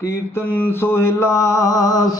ਕੀਰਤਨ ਸੋਹਿਲਾ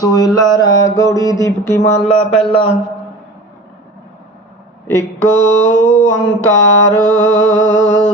ਸੋਹਿਲਾ ਰਾ ਗੌੜੀ ਦੀਪਕੀ ਮਾਲਾ ਪਹਿਲਾ। ਇੱਕ ਓੰਕਾਰ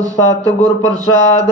ਸਤਿਗੁਰ ਪ੍ਰਸਾਦ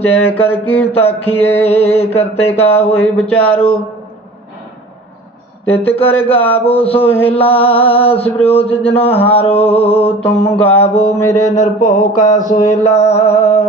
ਜੈ ਕਰ ਕੀਰਤ ਆਖੀਏ ਕਰਤੇ ਕਾ ਹੋਏ ਵਿਚਾਰੋ। ਤਿਤ ਕਰ ਗਾਵੋ ਸੋਹਿਲਾ ਸਿਮਰਿਓ ਜਨ ਹਾਰੋ, ਤੁਮ ਗਾਵੋ ਮੇਰੇ ਨਿਰਭਉ ਕਾ ਸੋਹਿਲਾ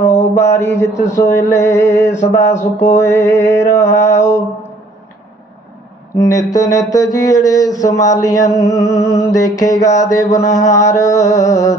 ਓ ਬਾਰੀ ਜਿਤ ਸੋਹਿਲੇ ਸਦਾ ਸੁਖ ਹੋਏ ਰਹਾਓ। ਨਿਤ ਨਿਤ ਜਿਹੜੇ ਸਮਾਲੀਅਨ, ਦੇਖੇਗਾ ਦੇਵਨਹਾਰ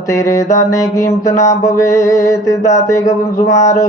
ਤੇਰੇ ਦਾਨੇ ਕੀਮਤ ਨਾ ਪਵੇ, ਤੇ ਦਾਤੇ ਗਵਨ ਸੁਮਾਰ।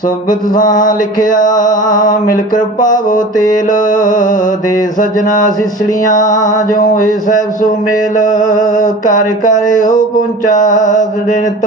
ਸੁਭਤ ਸਾਂ ਲਿਖਿਆ, ਮਿਲ ਕਿਰਪਾਵੋ ਤੇਲ। ਦੇ ਸਜਣਾ ਸਿਸੜੀਆਂ ਜੋ ਏ ਸਹਿਬ ਸੋ ਮੇਲ ਕਰ ਕਰ ਹੋ ਪਹੁੰਚਾ ਸੜੇ ਨਿਤ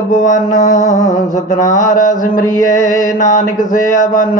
ਸਤਨਾਰਾ ਸਿਮਰੀਏ, ਨਾਨਕ ਸਿਆ ਆਵਨ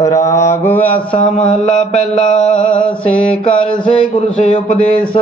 ਰਾਗ ਆਸਾ ਮਹਲਾ ਪਹਿਲਾ, ਸੇ ਕਰ ਸੇ ਗੁਰੂ ਸੇ ਉਪਦੇਸ਼।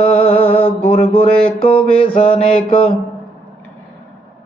ਗੁਰ ਗੁਰੇ ਕੋ ਬੇਸ ਅਨੇਕ।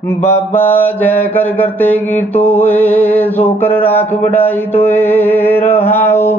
ਬਾਬਾ ਜੈ ਕਰ ਕਰਤੇ ਕੀਰ ਤੋਏ ਸੋ ਕਰ ਰਾਖ ਵਡਾਈ ਤੋਏ ਰਹਾਓ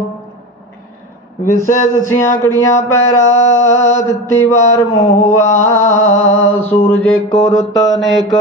ਵਿਸੇ ਦਸੀਆਂ ਕੜੀਆਂ ਪੈਰਾ, ਦਿੱਤੀ ਵਾਰ ਮੋਹਾ। ਸੂਰਜ ਕੋ ਰੁੱਤ ਅਨੇਕ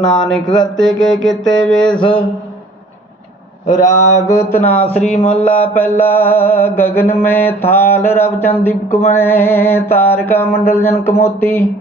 ਨਾਨਕ ਕਰਤੇ ਕੇ ਕਿਤੇ ਵੇਸ। ਰਾਗ ਤਨਾਸਰੀ ਮੱਲਾ ਪਹਿਲਾ, ਗਗਨ ਮੇ ਥਾਲ ਰਵ ਦੀਪਕ ਕੁਮਣੇ, ਤਾਰਕਾ ਮੰਡਲ ਜਨਕ ਮੋਤੀ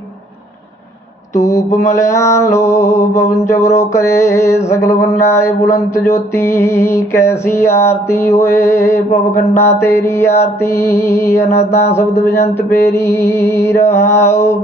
ਤੂਪ ਮਲਿਆਨ ਲੋ ਬਵਨ ਜਗਰੋ ਕਰੇ, ਸਗਲ ਬੰਨਾਏ ਬੁਲੰਤ ਜੋਤੀ, ਕੈਸੀ ਆਰਤੀ ਹੋਏ ਪਵਗੰਡਾ ਤੇਰੀ ਆਰਤੀ ਅਨਾਦਾ ਸ਼ਬਦ ਵਿਜੰਤ ਪੇਰੀ ਰਹਾਉ।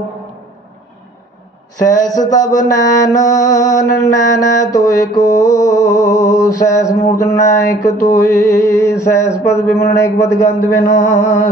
ਸੈਸ ਤਬ ਨੈਨ ਨੈਨ ਤੋਏ ਕੋ, ਸੈਸ ਮੂਰਤ ਨਾਇਕ ਤੋਏ ਸੈਸ ਪਦ ਬਿਮਲਣ ਇੱਕ ਪਦ ਗੰਧ ਬਿਨ,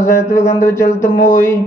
ਸੈਤ ਗੰਧ ਵਿਚਲਤ ਮੋਈ।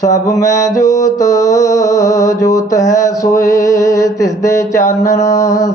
ਸਭ ਮੈਂ ਜੋਤ ਜੋਤ ਹੈ ਸੋਏ, ਤਿਸ ਦੇ ਚਾਨਣ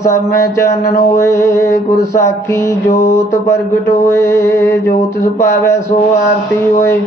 ਸਭ ਮੈਂ ਚਾਨਣ ਹੋਏ। ਗੁਰ ਸਾਖੀ ਜੋਤ ਪ੍ਰਗਟ ਹੋਏ, ਜੋਤ ਸੁਪਾਵੈ ਸੋ ਆਰਤੀ ਹੋਏ।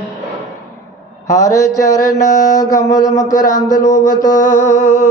ਹਰ ਚਰਨ ਕਮਲ ਮਕਰੰਦ ਲੋਭਤ,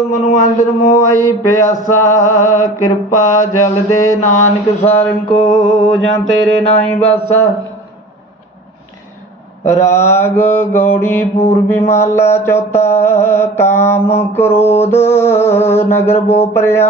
ਮਨੁ ਅੰਦਰ ਮੋਈ ਪਿਆਸਾ। ਕਿਰਪਾ ਜਲ ਦੇ ਨਾਨਕ ਸਾਰਿੰ ਕੋ, ਜਾਂ ਤੇਰੇ ਨਾਹੀ ਵਾਸਾ। ਰਾਗ ਗੌੜੀ ਪੂਰਬੀ ਮਾਲਾ ਚੌਥਾ, ਕਾਮ ਕ੍ਰੋਧ ਨਗਰ ਬੋ ਪਰਿਆ,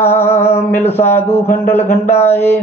ਮਿਲ ਸਾਧੂ ਖੰਡਲ ਖੰਡਾਏ।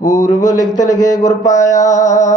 ਪੂਰਬ ਲਿਖਤ ਲਿਖੇ ਗੁਰ ਪਾਇਆ,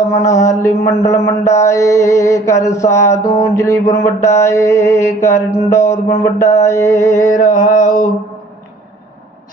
ਮਨ ਹਾਲੀ ਮੰਡਲ ਮੰਡਾਏ। ਕਰ ਸਾਧੂ ਜਲੀ ਬਨ ਵੱਡਾਏ, ਕਰ ਡੋਦ ਬਨ ਵੱਡਾਏ। ਰਹਾਉ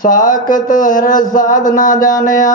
ਸਾਖਤ ਹਰ ਸਾਧਨਾ ਜਾਣਿਆ,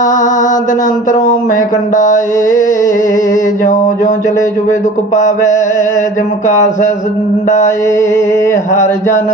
ਦਿਨ ਅੰਤਰੋਂ ਮੈਂ ਕੰਡਾਏ। ਜਿਉ ਜਿਉ ਚਲੇ ਜੁਵੇ ਦੁਖ ਪਾਵੇ ਜਮਕਾ ਸਸ ਡਾਏ। ਹਰ ਜਨ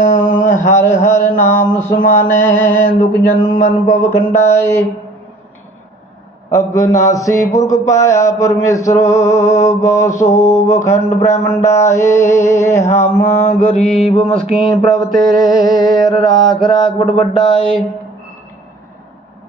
ਹਰ ਹਰ ਨਾਮ ਸੁਮਾਨੇ, ਦੁਖ ਜਨਮ ਅਨੁਭਵ ਕੰਡਾਏ। ਅਬਨਾਸੀ ਪੁਰਖ ਪਾਇਆ ਪਰਮੇਸ਼ਰੋ ਬੋ ਸੋ ਵਖੰਡ ਬ੍ਰਹਮੰਡਾਏ ਹਮ ਗਰੀਬ ਮਸਕੀਨ ਪ੍ਰਭ ਤੇਰੇ ਰਾਖ ਰਾਖ ਬੜ ਵੱਡਾਏ।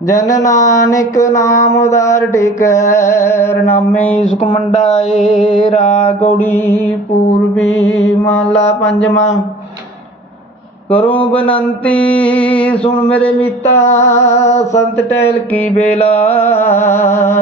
ਜਨ ਨਾਨਕ ਨਾਮ ਉਦਾਰ ਟਿਕੈ ਨਾਮੇ ਸੁਖ ਮੰਡਾਏ। ਰਾਗੌੜੀ ਪੂਰਬੀ, ਮਾਲਾ ਪੰਜਵਾਂ। ਕਰੋ ਬਨੰਤੀ, ਸੁਣ ਮੇਰੇ ਮੀਤਾ, ਸੰਤ ਟਹਿਲ ਕੀ ਬੇਲਾ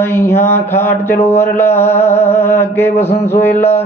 ਇਹਾਂ ਖਾਟ ਚਲੋ ਅਰਲਾ, ਅੱਗੇ ਵਸਨ ਸੋਇਲਾ।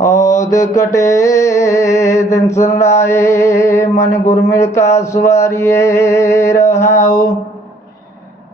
ਔਦ ਕਟੇ, ਦਿਨ ਸੁਨਾਏ ਮਨ ਗੁਰਮਿਲ ਕਾ ਸਵਾਰੀਏ ਰਹਾਓ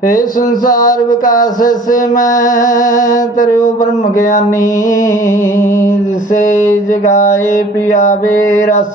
हे संसार विकास से मैं तेरे ब्रह्म ज्ञानी जिसे जगाए पियावे रस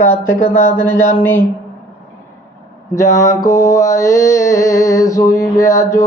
कथक दादन जानी ਜਾਂ ਕੋ ਆਏ ਸੋਈ ਵਿਆਜੋ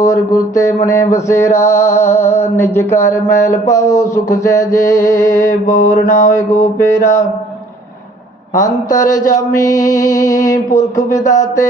ਔਰ ਗੁਰਤੇ ਮਨੇ ਬਸੇਰਾ ਨਿਜ ਕਰ ਮੈਲ ਪਾਓ ਸੁਖ ਸਹਿਜੇ ਬੋਰ ਨਾ ਹੋਏ ਕੋ ਪੇਰਾ ਅੰਤਰ ਜਾਮੀ ਪੁਰਖ ਵਿਦਾਤੇ,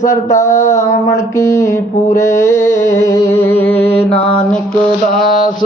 ਸਰਦਾ ਮਨ ਕੀ ਪੂਰੇ। ਨਾਨਕ ਦਾਸ,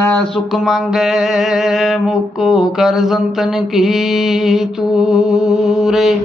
ਐ ਸੁਖ ਮੰਗੇ, ਮੁਕੋ ਕਰ ਸੰਤਨ ਕੀ ਤੂਰੇ।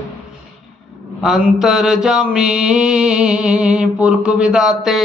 ਅੰਤਰ ਜਾਮੀ ਪੁਰਖ ਵਿਦਾਤੇ,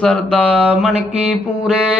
ਸਰਦਾ ਮਨ ਕੀ ਪੂਰੇ,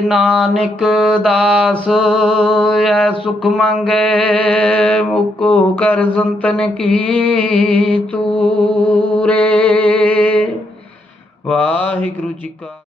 ਨਾਨਕ ਦਾਸ, ਐ ਸੁਖ ਮੰਗੇ, ਮੁਕੋ ਕਰ ਸੰਤਨ ਕੀ ਤੂਰੇ। ਵਾਹਿਗੁਰੂ ਜੀ ਕਾ